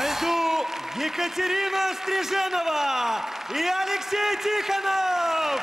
Найду Екатерина Стриженова и Алексей Тихонов!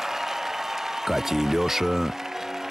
Катя и Леша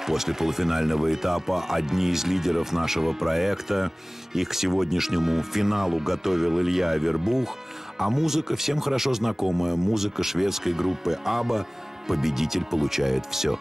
после полуфинального этапа одни из лидеров нашего проекта. Их к сегодняшнему финалу готовил Илья Авербух. А музыка всем хорошо знакомая. Музыка шведской группы «Аба». Победитель получает все.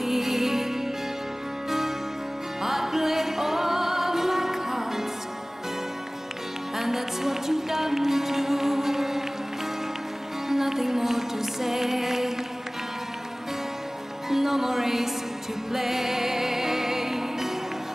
Race to nothing more to say No more ace to play.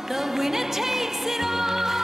The winner takes it all.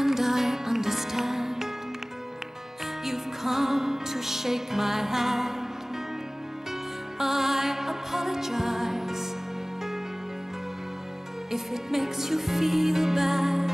And I understand you've come to shake my hand. I apologize if it makes you feel bad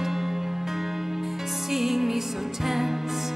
seeing me so tense.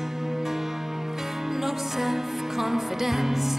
No self confidence,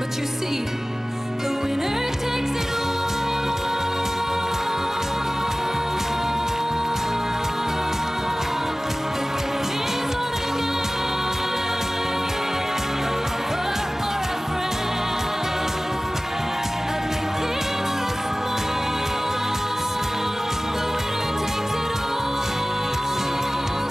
but you see, the winner takes it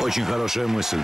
Очень хорошая мысль.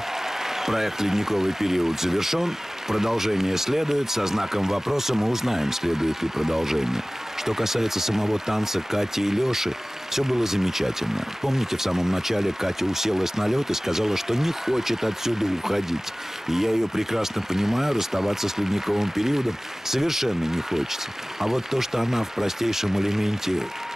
Проект «Ледниковый период» завершен. Продолжение следует. Со знаком вопроса мы узнаем, следует ли продолжение. Что касается самого танца Кати и Леши, все было замечательно. Помните, в самом начале Катя уселась на лед и сказала, что не хочет отсюда уходить. И я ее прекрасно понимаю, расставаться с ледниковым периодом совершенно не хочется. А вот то, что она в простейшем элементе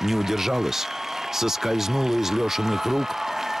не удержалась, соскользнула из Лешиных рук,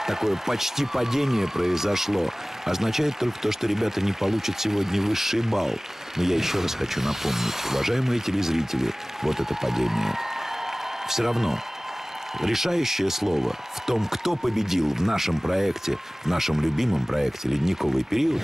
такое почти падение произошло, означает только то, что ребята не получат сегодня высший балл. Но я еще раз хочу напомнить, уважаемые телезрители, вот это падение. Все равно решающее слово в том, кто победил в нашем проекте, в нашем любимом проекте «Ледниковый период»,